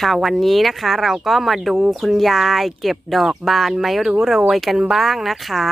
ค่ะวันนี้นะคะเราก็มาดูคุณยายเก็บดอกบานไม้รู้โรยกันบ้างนะคะ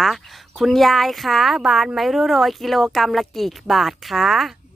คุณยายคะบานไม้รู้โรยกิโลกรรัมละกี่บาทคะ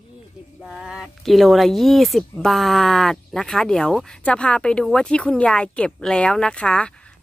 ยี่สิบบาท กิโลละยี่สิบบาทนะคะ เดี๋ยวจะพาไปดูว่าที่คุณยายเก็บแล้วนะคะ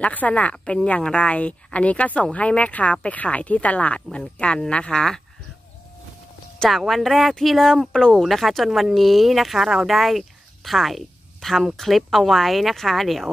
ลักษณะเป็นอย่างไร อันนี้ก็ส่งให้แม่ค้าไปขายที่ตลาดเหมือนกันนะคะ จากวันแรกที่เริ่มปลูกนะคะ จนวันนี้นะคะเราได้ถ่าย ทำคลิปเอาไว้นะคะ เดี๋ยว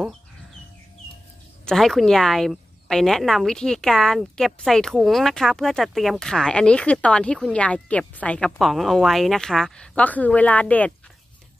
จะให้คุณยายไปแนะนำวิธีการเก็บใส่ถุงนะคะ เพื่อจะเตรียมขายอันนี้คือตอนที่คุณยายเก็บใส่กระป๋องเอาไว้นะคะ ก็คือเวลาเด็ด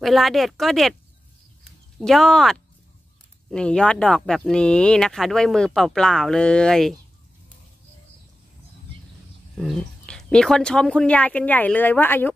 เวลาเด็ดก็เด็ดยอดนี่ยอดดอกแบบนี้นะคะ ด้วยมือเปล่าๆเลย มีคนชมคุณยายกันใหญ่เลยว่าอายุ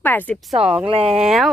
82 แล้ว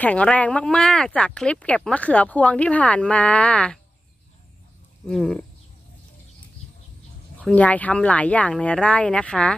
แข็งแรงมากๆ จากคลิปเก็บมะเขือพวงที่ผ่านมา อืมคุณยายทำหลายอย่างในไร่นะคะ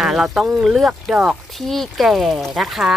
อ่าเราต้องเลือกดอกที่แก่นะคะ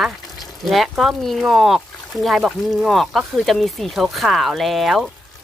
และก็มีงอกคุณยายบอกมีงอกก็คือจะมีสีขาวๆแล้ว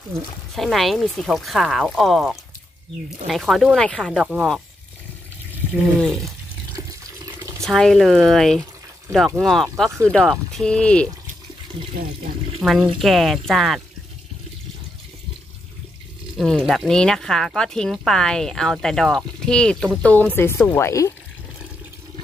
อืมใช่ไหมมีสีขาวๆออก ไหนขอดูหน่อยค่ะ ดอกงอกนี่ใช่เลย ดอกงอกก็คือดอกที่มีแก่จังมันแก่จัดอืมแบบนี้นะคะก็ทิ้งไปเอาแต่ดอกที่ตุมๆสวยๆ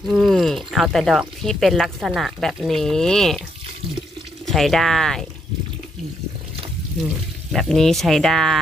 นี่ เอาแต่ดอกที่เป็นลักษณะแบบนี้ ใช้ได้อืมแบบนี้ใช้ได้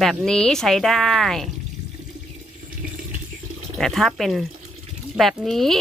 แบบนี้ใช้ได้ แต่ถ้าเป็นแบบนี้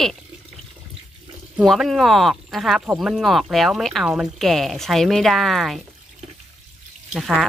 หัวมันงอกนะคะ ผมมันงอกแล้วไม่เอามันแก่ใช้ไม่ได้นะคะ